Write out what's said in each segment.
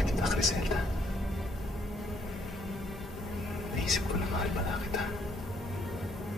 mahal kita, Criselda. Naisip ko na mahal pala kita.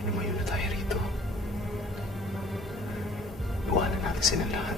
Lumayo na tayo rito. Iwanan natin silang lahat.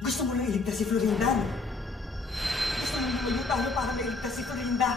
Gusto mo na iligtas si Florinda, no? Gusto mo lumayo tayo para mailigtas si Florinda.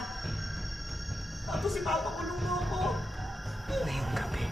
Tapos si Papa kulong mo ako. Ngayong gabi,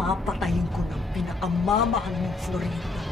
Papatayin ko ng pinakamamahal mong Florinda.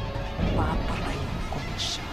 Papatayin ko siya.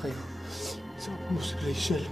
Kayo. Sabi mo si Rachel.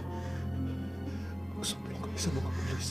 Magsumbong kayo sa mga polis.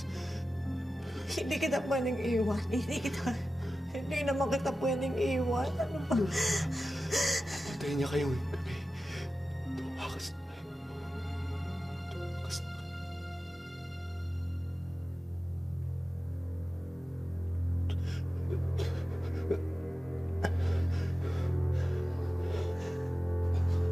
Hindi kita pwedeng iwan. Hindi kita... Hindi naman kita pwedeng iwan. Ano ba? Patayin niya kayo ngayong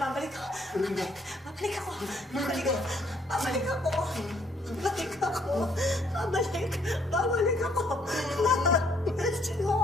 babalik ako. Babalik ako. Babalik ako. Babalik ako. Babalik ako. Babalik. Babalik ako. Gusto ko.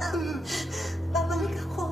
Ano Babalik ako.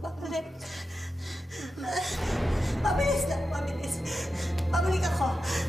Babalik. Mabilis na, mabilis. Babalik ako. Babalik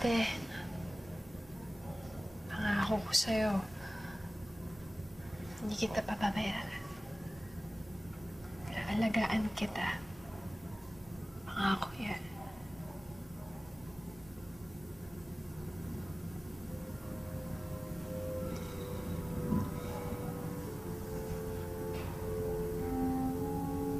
Ate, pangako ko sa'yo, hindi kita pababayaan. Alagaan kita. Pangako yan.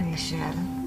Rachel,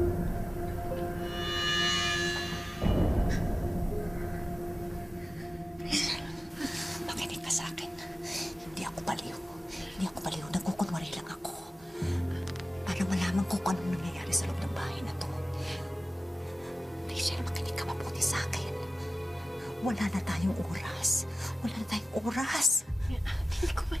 oras. Hindi ko man...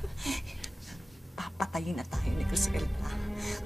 Papatayin na tayo ni Griselda.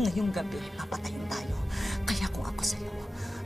Ngayong gabi, papatayin tayo. Kaya kung ako sa'yo,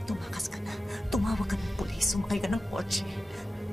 tumakas ka na. Tumawag ka ng pulis. Sumakay ka ng kotse.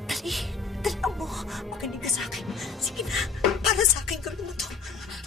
Dali! Dali mo! Makinig ka sa akin. Sige na! Para sa akin gawin mo to.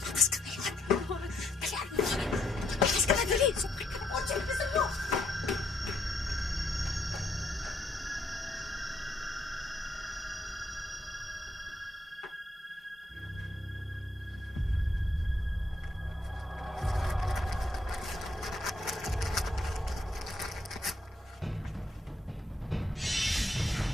Tumakas ka ngayon.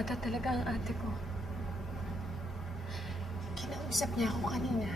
Ata talaga ang ate ko. Kinausap niya ako kanina.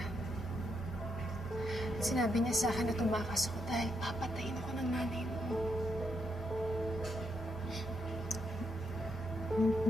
Sinabi niya sa akin na tumakas ako dahil papatayin ako ng nanay mo.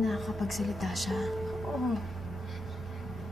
Nakakapagsalita siya. Oo.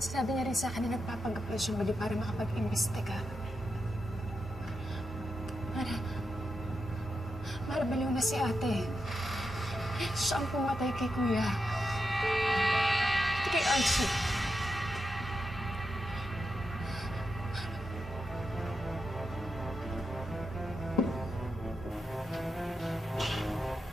Sinabi niya rin sa akin na nagpapag-apply siyang bali para makapag-imbestiga. Mara, Mara, baliw na si ate. Siya ang pumatay kay kuya. Hindi kay Archie.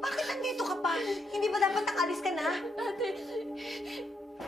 Bakit nandito ka pa? Hindi ba dapat nakalis ka na? Ate,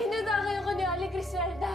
inatake ako ni Ali Criselda.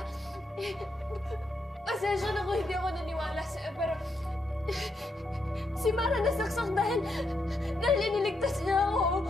Pasensya na kung hindi ako naniwala sa'yo, pero... Si Mara nasaksak dahil... dahil iniligtas niya ako.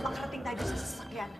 Makarating tayo sa sasakyan.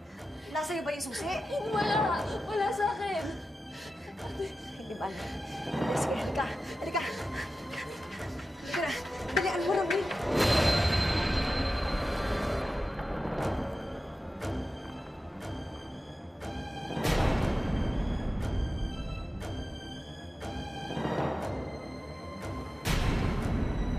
Nasa'yo ba yung susi? Wala! Wala sa akin! Hindi, sige, halika. Halika. Halika na. Dalian mo, Ramil. Mara!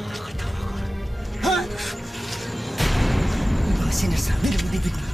Nakakatawa ko. Ha? Ano ba sinasabi ng bibig mo?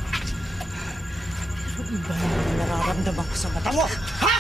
Pero iba ang nararamdaman ko sa mata mo. Ha?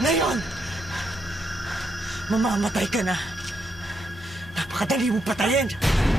Ngayon, mamamatay ka na. Napakadali mo patayin. Katulad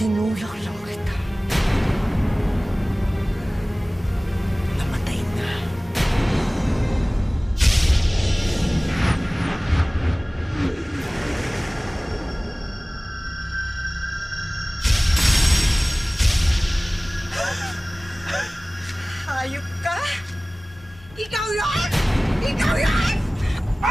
Itinulak lang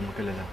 kang magkalala.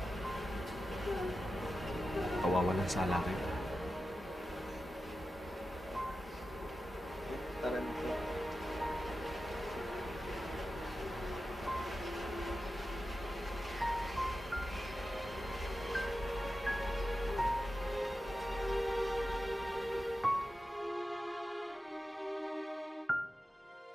Kawawalan sa alaki. Ate?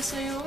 Mamamata sa'yo.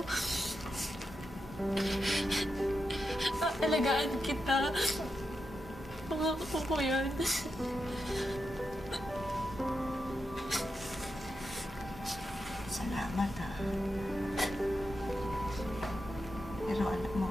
Aalagaan kita. Pangako ko yan. Salamat, ha? Pero alam mo,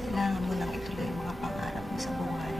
kailangan mo nang ituloy ang mga pangarap mo sa buhay.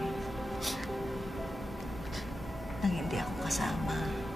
Nang hindi ako kasama.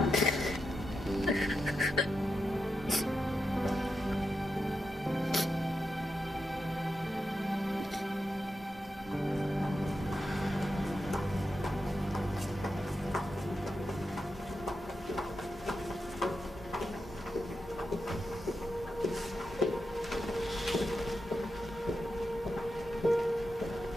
Yeah.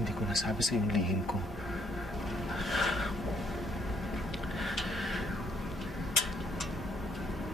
Hindi ko nasabi sa yung lihim ko.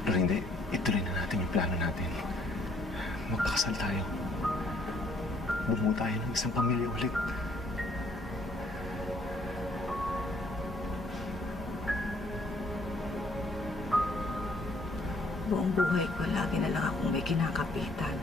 Pero hindi, ituloy na natin yung plano natin. Magpakasal tayo. Bumuo tayo ng isang pamilya ulit. Buong buhay ko, lagi na lang akong may kinakapitan.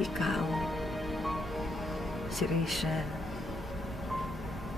Ikaw, si Rachel,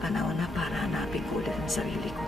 panahon na para hanapin ko ulit ang sarili ko.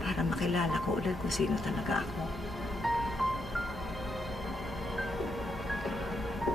Para makilala ko ulit kung sino talaga ako.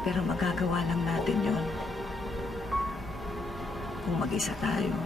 Pero magagawa lang natin yon kung mag-isa tayo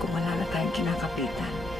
kung wala na tayong kinakapitan.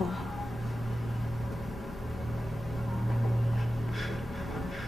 Ko,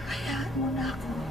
hayaan mo na ako.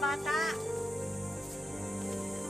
Bata!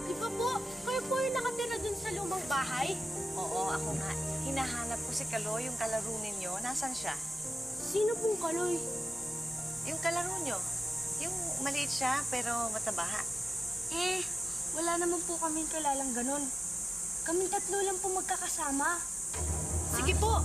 Di ba po, kayo po yung nakatira dun sa lumang bahay? Oo, ako nga. Hinahanap ko si Kaloy, yung kalaro ninyo. Nasaan siya? Sino pong kaloy? Yung kalaro nyo. Yung maliit siya, pero mataba. Eh, wala naman po kaming kilalang ganun. Kaming tatlo lang po magkakasama. Sige po,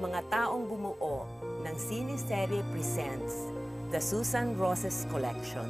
mga taong bumuo ng Siniserie Presents The Susan Roses Collection.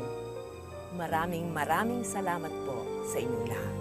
Maraming maraming salamat po sa inyong lahat.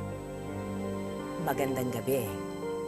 Magandang gabi,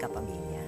kapamilya.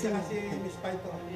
Siya kasi Miss Python.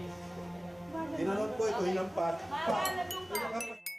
Tinanong po ito, hinampat. Pa!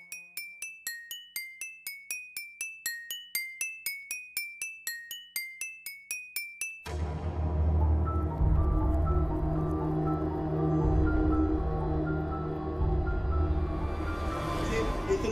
Kasi ito